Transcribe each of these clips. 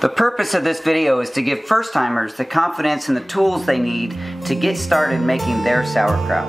The purpose of this video is to give first timers the confidence and the tools they need to get started making their sauerkraut.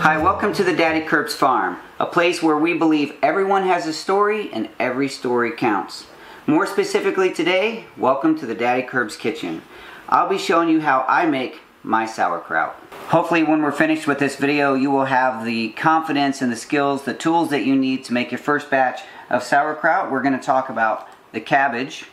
Hi, welcome to the Daddy Kirbs Farm, a place where we believe everyone has a story and every story counts. More specifically today, welcome to the Daddy Kirbs Kitchen. I'll be showing you how I make my sauerkraut. Hopefully when we're finished with this video, you will have the confidence and the skills, the tools that you need to make your first batch of sauerkraut. We're going to talk about the cabbage,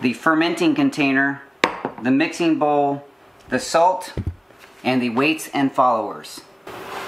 the fermenting container, the mixing bowl, the salt, and the weights and followers.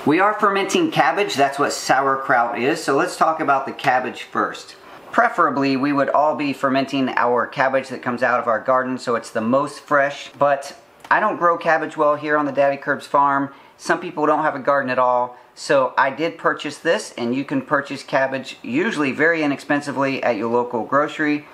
We are fermenting cabbage, that's what sauerkraut is, so let's talk about the cabbage first. Preferably, we would all be fermenting our cabbage that comes out of our garden so it's the most fresh, but I don't grow cabbage well here on the Daddy Kirbs farm. Some people don't have a garden at all, so I did purchase this, and you can purchase cabbage usually very inexpensively at your local grocery.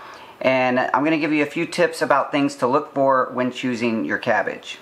And I'm going to give you a few tips about things to look for when choosing your cabbage.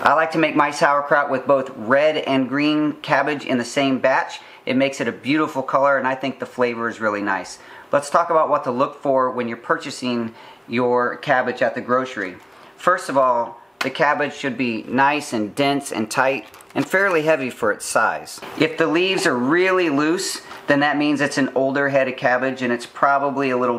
I like to make my sauerkraut with both red and green cabbage in the same batch. It makes it a beautiful color and I think the flavor is really nice. Let's talk about what to look for when you're purchasing your cabbage at the grocery. First of all, the cabbage should be nice and dense and tight and fairly heavy for its size. If the leaves are really loose, then that means it's an older head of cabbage and it's probably a little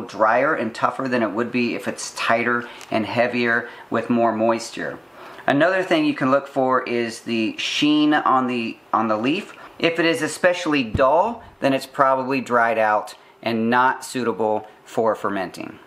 drier and tougher than it would be if it's tighter and heavier with more moisture. Another thing you can look for is the sheen on the, on the leaf. If it is especially dull, then it's probably dried out and not suitable for fermenting.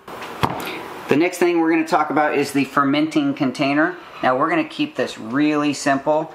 The next thing we're going to talk about is the fermenting container. Now we're going to keep this really simple.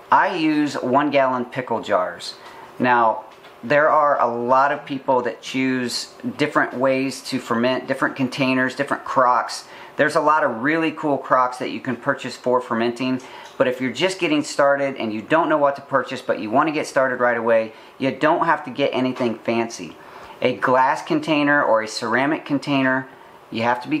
I use one gallon pickle jars. Now there are a lot of people that choose different ways to ferment, different containers, different crocks. There's a lot of really cool crocks that you can purchase for fermenting, but if you're just getting started and you don't know what to purchase but you want to get started right away, you don't have to get anything fancy. A glass container or a ceramic container, you have to be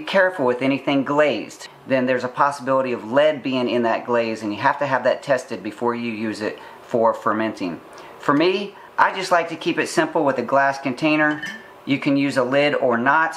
careful with anything glazed. Then there's a possibility of lead being in that glaze and you have to have that tested before you use it for fermenting. For me, I just like to keep it simple with a glass container. You can use a lid or not.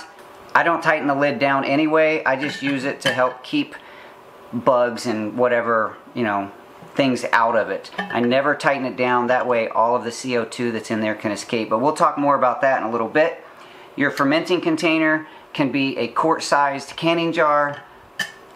I don't tighten the lid down anyway. I just use it to help keep bugs and whatever, you know, things out of it. I never tighten it down. That way all of the CO2 that's in there can escape. But we'll talk more about that in a little bit. Your fermenting container can be a quart-sized canning jar,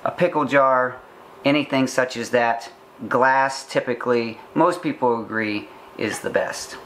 a pickle jar, anything such as that. Glass typically, most people agree, is the best.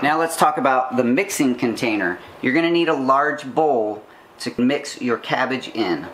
Now let's talk about the mixing container. You're to need a large bowl to mix your cabbage in.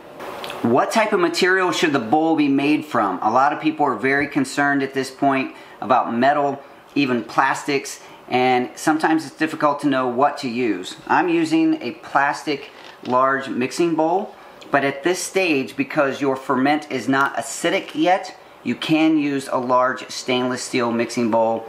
What type of material should the bowl be made from? A lot of people are very concerned at this point about metal, even plastics, and sometimes it's difficult to know what to use. I'm using a plastic large mixing bowl, but at this stage, because your ferment is not acidic yet, you can use a large stainless steel mixing bowl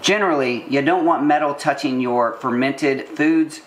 Generally, you don't want metal touching your fermented foods,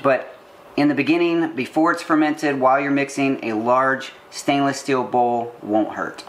but in the beginning, before it's fermented, while you're mixing, a large stainless steel bowl won't hurt.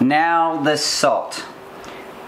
Now the salt.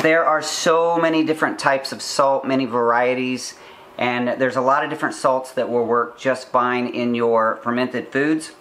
There are so many different types of salt, many varieties, and there's a lot of different salts that will work just fine in your fermented foods.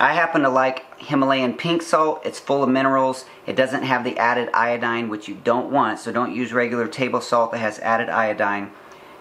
I happen to like Himalayan pink salt. It's full of minerals. It doesn't have the added iodine, which you don't want, so don't use regular table salt that has added iodine.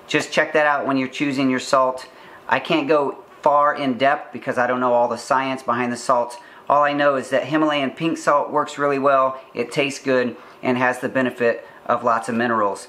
Just check that out when you're choosing your salt. I can't go far in depth because I don't know all the science behind the salts. All I know is that Himalayan pink salt works really well, it tastes good, and has the benefit of lots of minerals.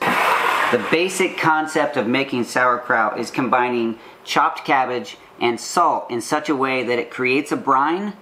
The basic concept of making sauerkraut is combining chopped cabbage and salt in such a way that it creates a brine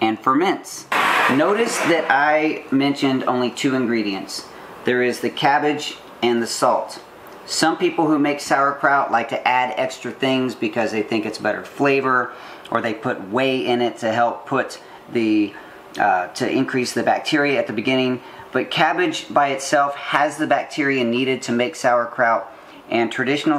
and ferments. Notice that I mentioned only two ingredients. There is the cabbage and the salt. Some people who make sauerkraut like to add extra things because they think it's better flavor or they put whey in it to help put the uh, to increase the bacteria at the beginning. But cabbage by itself has the bacteria needed to make sauerkraut and traditional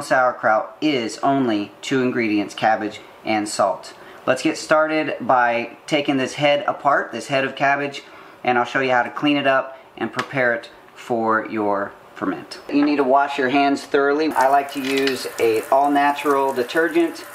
sauerkraut is only two ingredients, cabbage and salt. let's get started by taking this head apart, this head of cabbage, and I'll show you how to clean it up and prepare it for your ferment. You need to wash your hands thoroughly. I like to use a all-natural detergent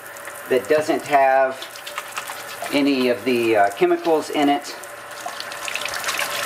that doesn't have any of the uh, chemicals in it.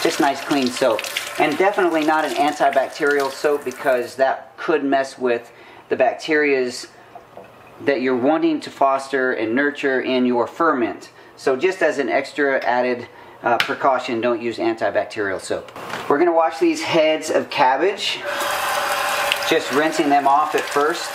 Just nice clean soap. And definitely not an antibacterial soap because that could mess with the bacterias that you're wanting to foster and nurture in your ferment. So just as an extra added uh, precaution, don't use antibacterial soap. We're going to wash these heads of cabbage, just rinsing them off at first.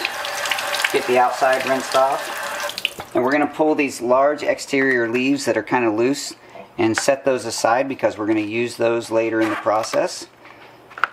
Get the outside rinsed off. And we're going to pull these large exterior leaves that are kind of loose and set those aside because we're going to use those later in the process.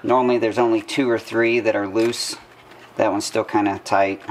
Normally there's only two or three that are loose. That one's still kind of tight.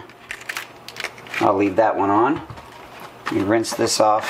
I'll leave that one on. You rinse this off.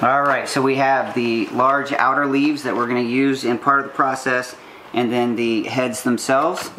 Alright, so we have the large outer leaves that we're going to use in part of the process and then the heads themselves.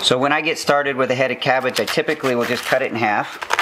So when I get started with a head of cabbage, I typically will just cut it in half.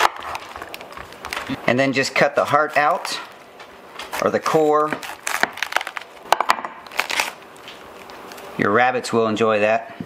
And then just cut the heart out, or the core. Your rabbits will enjoy that.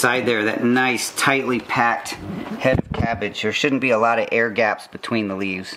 Inside there, that nice tightly packed head of cabbage. There shouldn't be a lot of air gaps between the leaves.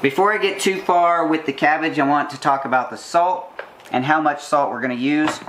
Before I get too far with the cabbage, I want to talk about the salt and how much salt we're going to use.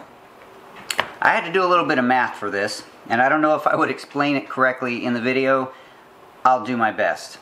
I had to do a little bit of math for this, and I don't know if I would explain it correctly in the video. I'll do my best.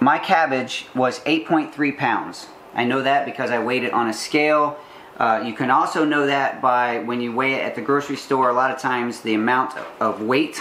My cabbage was 8.3 pounds. I know that because I weighed it on a scale uh, you can also know that by when you weigh it at the grocery store, a lot of times the amount of weight,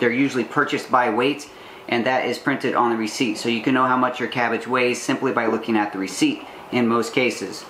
they're usually purchased by weight, and that is printed on the receipt. So you can know how much your cabbage weighs simply by looking at the receipt in most cases.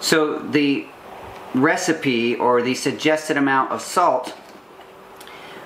So the recipe or the suggested amount of salt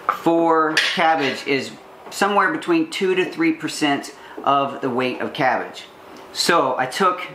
for cabbage is somewhere between 2 to 3% of the weight of cabbage. So I took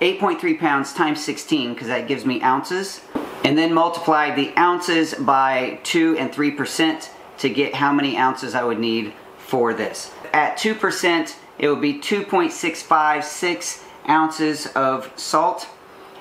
8.3 pounds times 16 because that gives me ounces. And then multiply the ounces by 2 and 3% to get how many ounces I would need for this. At 2% it would be 2.656 ounces of salt.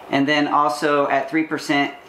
And then also at 3%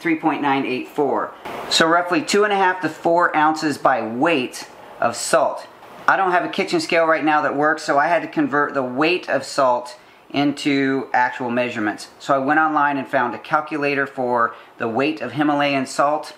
3.984 so roughly two and a half to four ounces by weight of salt. I don't have a kitchen scale right now that works so I had to convert the weight of salt into actual measurements. So I went online and found a calculator for the weight of Himalayan salt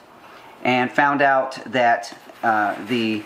and found out that uh, the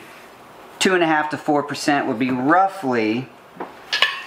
two and a half to four percent would be roughly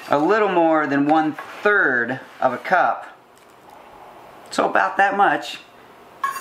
a little more than one third of a cup. So about that much.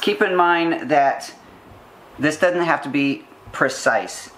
Keep in mind that this doesn't have to be precise.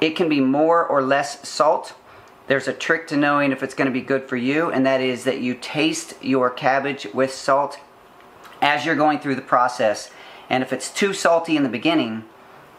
It can be more or less salt there's a trick to knowing if it's going to be good for you, and that is that you taste your cabbage with salt as you're going through the process. And if it's too salty in the beginning,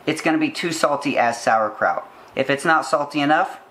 it's going to be too salty as sauerkraut. If it's not salty enough,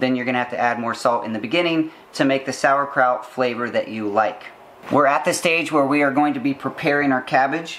then you're going to have to add more salt in the beginning to make the sauerkraut flavor that you like. We're at the stage where we are going to be preparing our cabbage.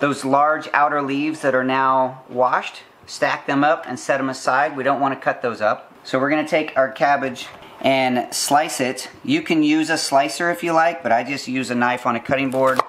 Those large outer leaves that are now washed, stack them up and set them aside. We don't want to cut those up. So we're going to take our cabbage and slice it. You can use a slicer if you like, but I just use a knife on a cutting board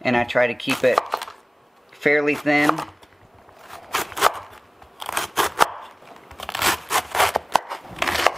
and I try to keep it fairly thin.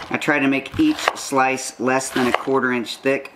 I try to make each slice less than a quarter inch thick.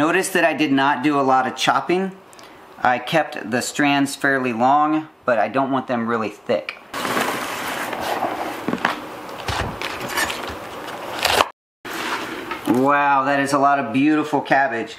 Notice that I did not do a lot of chopping. I kept the strands fairly long, but I don't want them really thick. Wow, that is a lot of beautiful cabbage.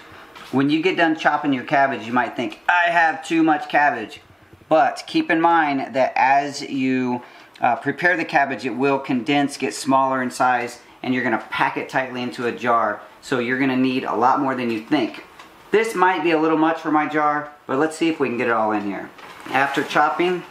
When you get done chopping your cabbage, you might think, I have too much cabbage. But keep in mind that as you uh, prepare the cabbage, it will condense, get smaller in size, and you're gonna pack it tightly into a jar. So you're gonna need a lot more than you think. This might be a little much for my jar, but let's see if we can get it all in here. After chopping,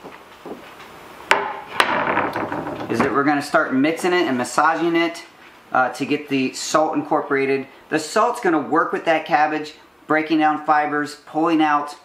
is that we're gonna start mixing it and massaging it uh, to get the salt incorporated. The salt's gonna work with that cabbage, breaking down fibers, pulling out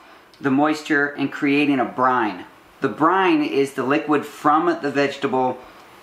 the moisture, and creating a brine. The brine is the liquid from the vegetable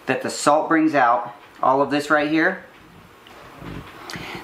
that the salt brings out. All of this right here,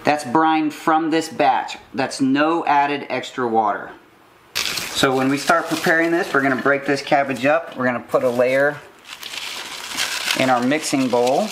that's brine from this batch. That's no added extra water. So when we start preparing this, we're gonna break this cabbage up. We're gonna put a layer in our mixing bowl.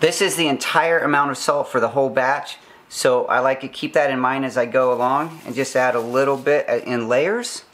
This is the entire amount of salt for the whole batch. So I like to keep that in mind as I go along and just add a little bit uh, in layers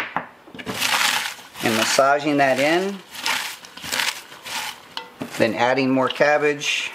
and massaging that in. Then adding more cabbage,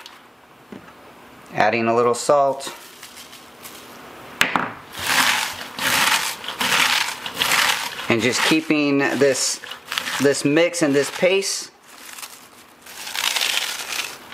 adding a little salt. And just keeping this this mix and this paste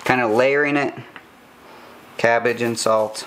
kind of layering it cabbage and salt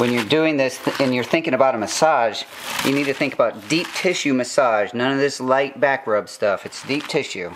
when you're doing this and you're thinking about a massage, you need to think about deep tissue massage. None of this light back rub stuff. It's deep tissue.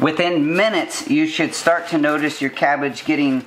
Within minutes, you should start to notice your cabbage getting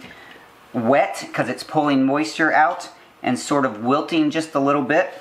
wet because it's pulling moisture out and sort of wilting just a little bit.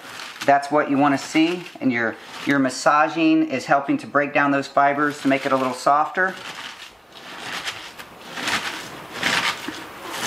That's what you want to see and your, your massaging is helping to break down those fibers to make it a little softer.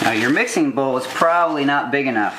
Now your mixing bowl is probably not big enough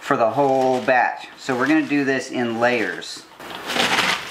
for the whole batch. So we're going to do this in layers.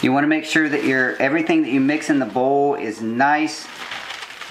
You want to make sure that your everything that you mix in the bowl is nice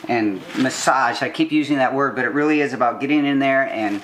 and massaged. I keep using that word, but it really is about getting in there and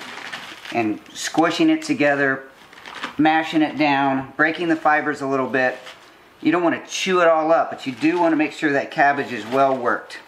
and squishing it together, mashing it down, breaking the fibers a little bit. You don't want to chew it all up, but you do want to make sure that cabbage is well worked.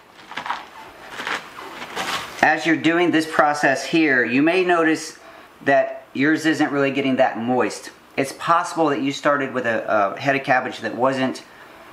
As you're doing this process here, you may notice that yours isn't really getting that moist. It's possible that you started with a, a head of cabbage that wasn't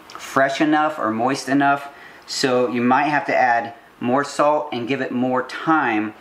fresh enough or moist enough, so you might have to add more salt and give it more time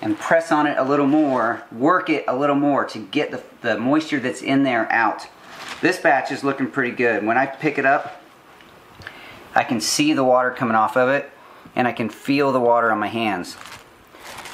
and press on it a little more, work it a little more to get the, the moisture that's in there out. This batch is looking pretty good. When I pick it up, I can see the water coming off of it and I can feel the water on my hands.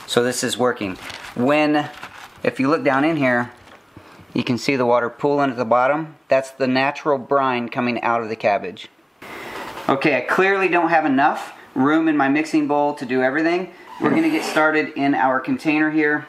So this is working. When, if you look down in here, you can see the water pooling at the bottom. That's the natural brine coming out of the cabbage. Okay, I clearly don't have enough room in my mixing bowl to do everything. We're going to get started in our container here,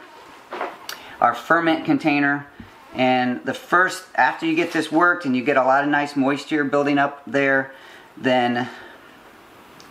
our ferment container. And the first, after you get this worked and you get a lot of nice moisture building up there, then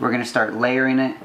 we're going to start layering it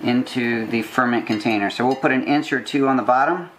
into the ferment container. So we'll put an inch or two on the bottom.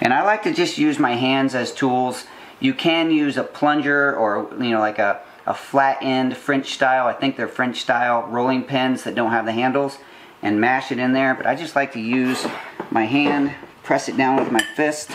And I like to just use my hands as tools. You can use a plunger or, you know, like a a flat end French style. I think they're French style rolling pins that don't have the handles and mash it in there. But I just like to use my hand, press it down with my fist.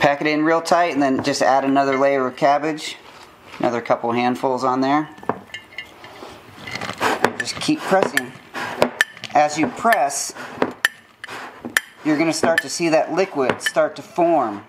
Pack it in real tight and then just add another layer of cabbage. Another couple handfuls on there. Just keep pressing. As you press, you're going to start to see that liquid start to form.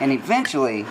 And eventually,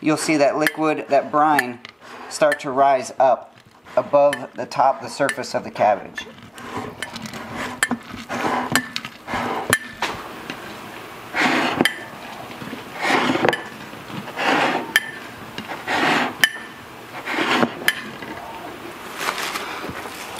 you'll see that liquid, that brine, start to rise up above the top, the surface of the cabbage.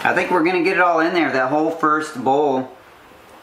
I think we're to get it all in there, that whole first bowl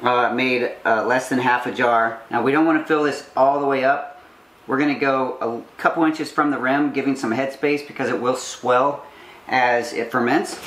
uh, made uh, less than half a jar. Now we don't want to fill this all the way up. We're going to go a couple inches from the rim, giving some headspace because it will swell as it ferments.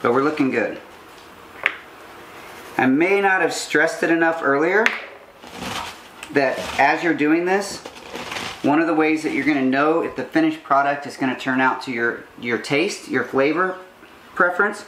But we're looking good. I may not have stressed it enough earlier that as you're doing this, one of the ways that you're gonna know if the finished product is gonna turn out to your, your taste, your flavor preference,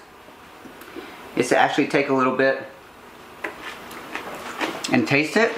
is to actually take a little bit and taste it.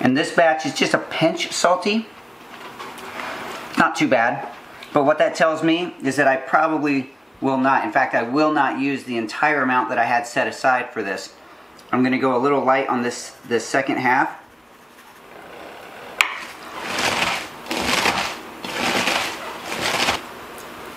And this batch is just a pinch salty. Not too bad. But what that tells me is that I probably will not, in fact, I will not use the entire amount that I had set aside for this. I'm gonna go a little light on this, this second half.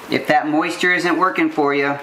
If that moisture isn't working for you,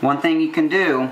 one thing you can do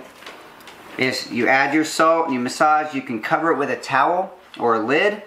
is you add your salt and you massage, you can cover it with a towel or a lid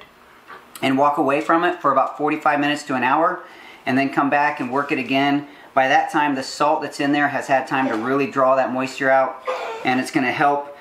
and walk away from it for about 45 minutes to an hour and then come back and work it again. By that time the salt that's in there has had time to really draw that moisture out and it's going to help.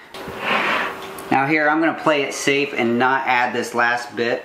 Now here I'm going to play it safe and not add this last bit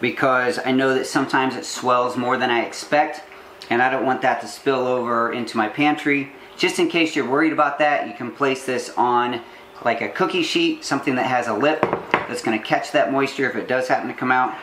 because I know that sometimes it swells more than I expect and I don't want that to spill over into my pantry. Just in case you're worried about that, you can place this on like a cookie sheet, something that has a lip that's going to catch that moisture if it does happen to come out.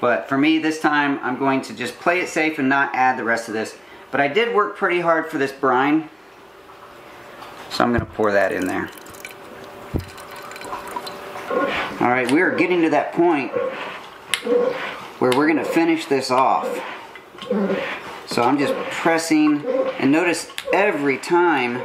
But for me this time, I'm going to just play it safe and not add the rest of this. But I did work pretty hard for this brine. So I'm going to pour that in there. Alright, we are getting to that point where we're going to finish this off. So I'm just pressing, and notice every time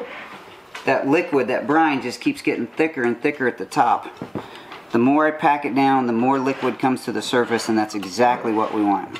that liquid, that brine just keeps getting thicker and thicker at the top. The more I pack it down, the more liquid comes to the surface, and that's exactly what we want.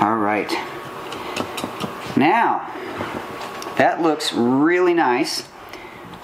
All right. Now, that looks really nice.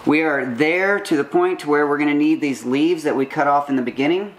We are there to the point where we're going to need these leaves that we cut off in the beginning.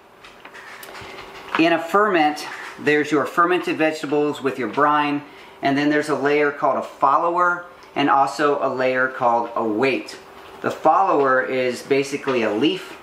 In a ferment, there's your fermented vegetables with your brine, and then there's a layer called a follower, and also a layer called a weight. The follower is basically a leaf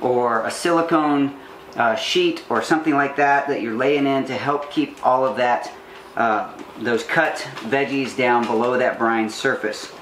or a silicone uh, sheet or something like that that you're laying in to help keep all of that, uh, those cut veggies down below that brine surface.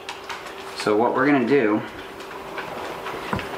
So what we're going to do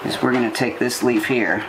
is we're going to take this leaf here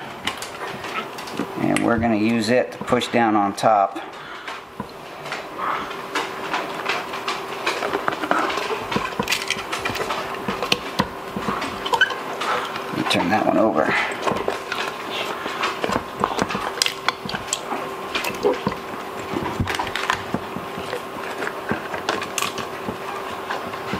and we're going to use it to push down on top. turn that one over.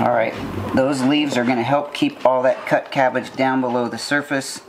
All right, those leaves are going to help keep all that cut cabbage down below the surface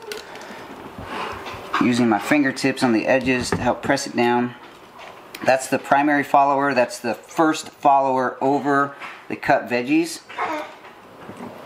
using my fingertips on the edges to help press it down. That's the primary follower. That's the first follower over the cut veggies.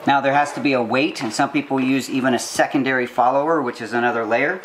Now there has to be a weight, and some people use even a secondary follower, which is another layer.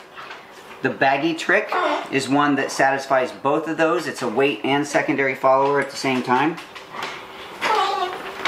The baggy trick is one that satisfies both of those. It's a weight and secondary follower at the same time.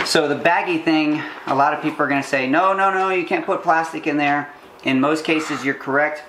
So the baggy thing, a lot of people are going to say, no, no, no, you can't put plastic in there. In most cases, you're correct.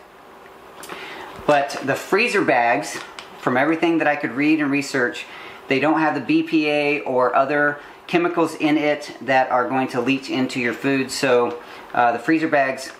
But the freezer bags, from everything that I could read and research, they don't have the BPA or other chemicals in it that are going to leach into your food. So uh, the freezer bags,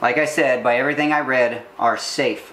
like I said, by everything I read, are safe.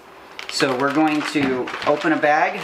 So we're going to open a bag.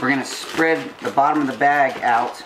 We're going to spread the bottom of the bag out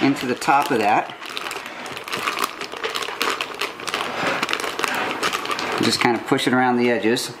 into the top of that. Just kind of push it around the edges.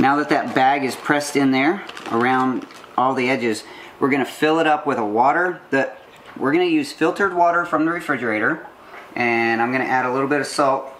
Now that that bag is pressed in there around all the edges, we're gonna fill it up with a water that we're gonna use filtered water from the refrigerator and I'm gonna add a little bit of salt.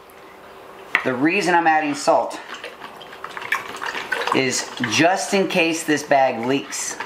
The reason I'm adding salt is just in case this bag leaks.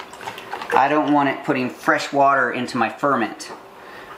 I don't want it putting fresh water into my ferment.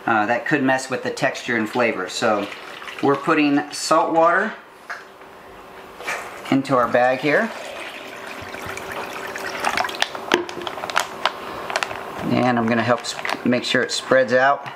Uh, that could mess with the texture and flavor. So we're putting salt water into our bag here. And I'm going to help make sure it spreads out.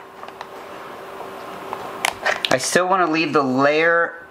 I still want to leave the layer,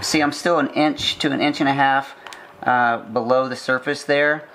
see I'm still an inch to an inch and a half uh, below the surface there.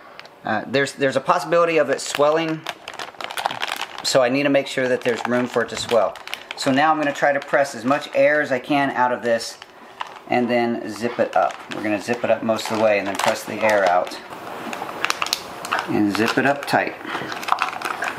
Uh, there's, there's a possibility of it swelling, so I need to make sure that there's room for it to swell. So now I'm going to try to press as much air as I can out of this and then zip it up. We're going to zip it up most of the way and then press the air out. And zip it up tight.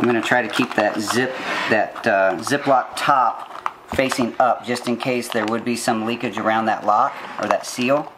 I'm going to try to keep that zip, that uh, Ziploc top facing up just in case there would be some leakage around that lock or that seal.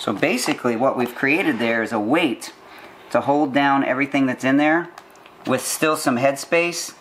So basically what we've created there is a weight to hold down everything that's in there with still some headspace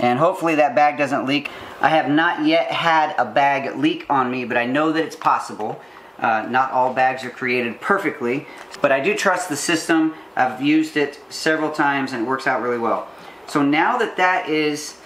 and hopefully that bag doesn't leak. I have not yet had a bag leak on me but I know that it's possible. Uh, not all bags are created perfectly but I do trust the system. I've used it several times and it works out really well. So now that that is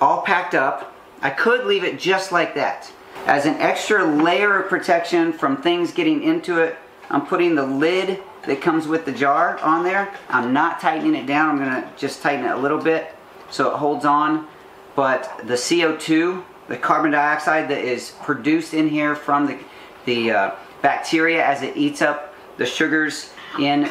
all packed up I could leave it just like that. As an extra layer of protection from things getting into it, I'm putting the lid that comes with the jar on there. I'm not tightening it down. I'm going to just tighten it a little bit so it holds on. But the CO2, the carbon dioxide that is produced in here from the, the uh, bacteria as it eats up the sugars in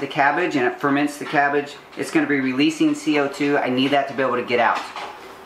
the cabbage and it ferments the cabbage, it's going to be releasing CO2. I need that to be able to get out.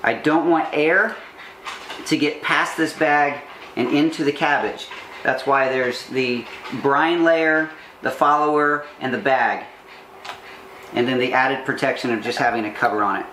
I don't want air to get past this bag and into the cabbage. That's why there's the brine layer, the follower, and the bag. And then the added protection of just having a cover on it.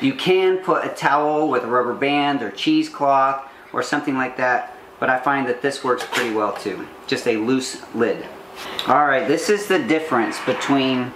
You can put a towel with a rubber band or cheesecloth or something like that, but I find that this works pretty well too. Just a loose lid. Alright, this is the difference between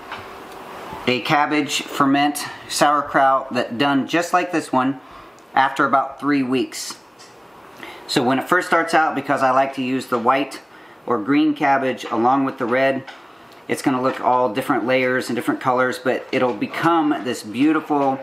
a cabbage ferment sauerkraut that done just like this one after about three weeks. So when it first starts out, because I like to use the white or green cabbage along with the red, it's going to look all different layers and different colors, but it'll become this beautiful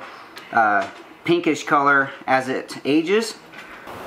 uh, pinkish color as it ages.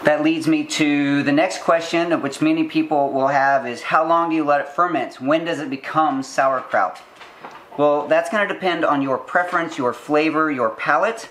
That leads me to the next question, which many people will have, is how long do you let it ferment? When does it become sauerkraut? Well, that's going to depend on your preference, your flavor, your palate.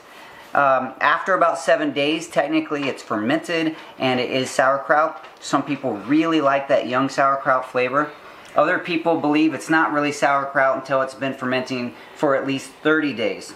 Um, after about seven days, technically it's fermented and it is sauerkraut. Some people really like that young sauerkraut flavor. Other people believe it's not really sauerkraut until it's been fermenting for at least 30 days.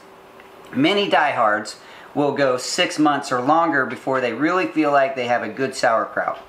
Many diehards will go six months or longer before they really feel like they have a good sauerkraut.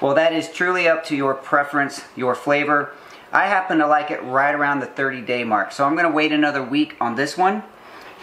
Well, that is truly up to your preference, your flavor. I happen to like it right around the 30 day mark. So I'm going to wait another week on this one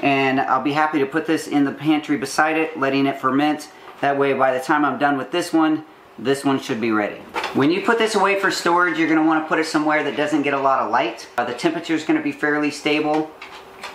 and I'll be happy to put this in the pantry beside it, letting it ferment. That way by the time I'm done with this one, this one should be ready. When you put this away for storage, you're going to want to put it somewhere that doesn't get a lot of light. Uh, the temperature is going to be fairly stable.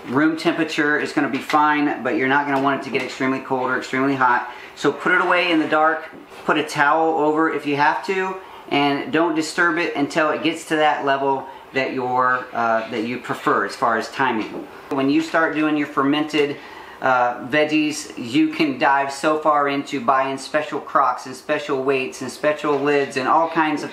Room temperature is going to be fine, but you're not going to want it to get extremely cold or extremely hot. So put it away in the dark, put a towel over if you have to, and don't disturb it until it gets to that level that, your, uh, that you prefer as far as timing. When you start doing your fermented uh, veggies, you can dive so far into buying special crocks and special weights and special lids and all kinds of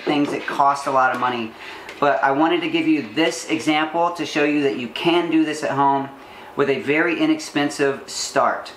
things that cost a lot of money. But I wanted to give you this example to show you that you can do this at home with a very inexpensive start.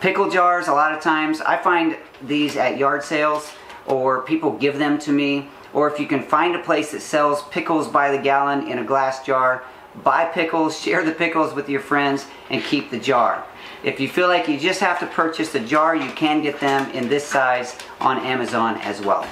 Pickle jars, a lot of times, I find these at yard sales or people give them to me or if you can find a place that sells pickles by the gallon in a glass jar, buy pickles, share the pickles with your friends, and keep the jar. If you feel like you just have to purchase the jar, you can get them in this size on Amazon as well.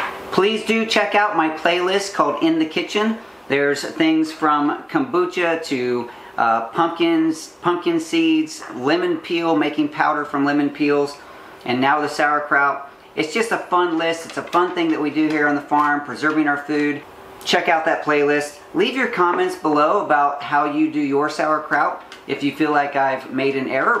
Please do check out my playlist called In the Kitchen. There's things from kombucha to uh, pumpkins, pumpkin seeds, lemon peel, making powder from lemon peels, and now the sauerkraut. It's just a fun list. It's a fun thing that we do here on the farm, preserving our food. Check out that playlist. Leave your comments below about how you do your sauerkraut. If you feel like I've made an error,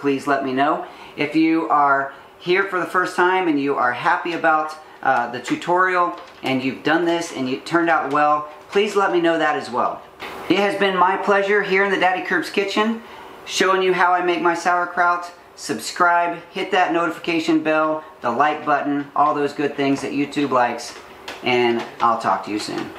please let me know. If you are here for the first time and you are happy about uh, the tutorial and you've done this and it turned out well, please let me know that as well. It has been my pleasure here in the Daddy Kirbs kitchen showing you how I make my sauerkraut subscribe, hit that notification bell, the like button, all those good things that YouTube likes, and I'll talk to you soon.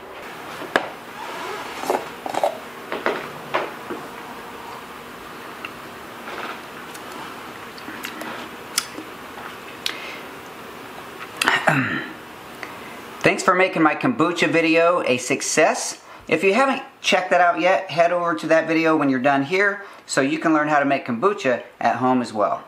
For making my kombucha video a success. If you haven't checked that out yet, head over to that video when you're done here so you can learn how to make kombucha at home as well.